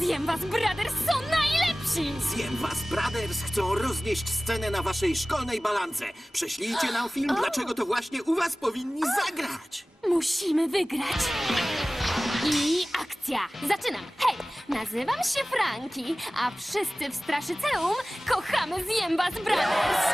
Zjem was, brothers, są najlepsi! Zjem was, Brothers. Chcą roznieść scenę na waszej szkolnej balance. Prześlijcie nam film, dlaczego to właśnie u was powinni zagrać. Musimy wygrać! I akcja! Zaczynam! Hej! Nazywam się Franki, a wszyscy w Straszyceum kochamy Zjem was, brothers!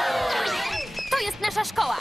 To jest nasza szkoła!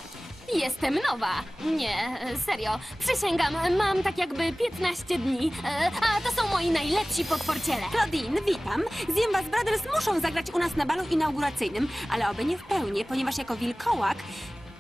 Jestem nowa. Nie, serio. Przysięgam, mam tak jakby 15 dni. E, A to są moi najlepsi podporciele. Claudine, witam. Zjem was Brothers muszą zagrać u nas na balu inauguracyjnym, ale oby nie w pełni, ponieważ jako wilkołak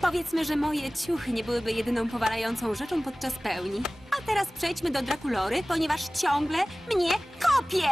powiedzmy, że moje ciuchy nie byłyby jedyną powalającą rzeczą podczas pełni. A teraz przejdźmy do Drakulory, ponieważ ciągle mnie kopie!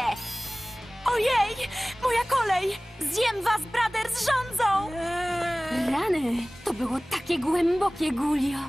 Ojej! Moja kolej! Zjem was, brothers, rządzą! Rany! To było takie głębokie, Gulio.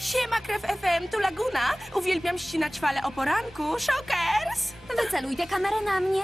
Siema, Krew FM, tu Laguna. Uwielbiam ścinać fale o poranku. Shockers! Wyceluj tę kamerę na mnie.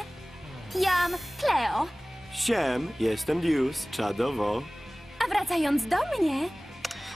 Jam, Cleo. Siem, jestem Deuce, czadowo. A wracając do mnie...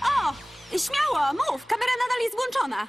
O! Śmiało, mów! Kamera nadal jest włączona.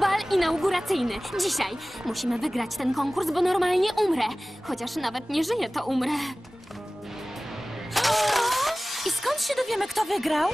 Bal inauguracyjny. Dzisiaj. Musimy wygrać ten konkurs, bo normalnie umrę. Chociaż nawet nie żyję, to umrę. I skąd się dowiemy, kto wygrał?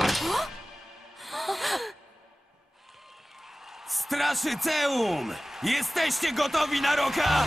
Straszyceum! Jesteście gotowi na roka?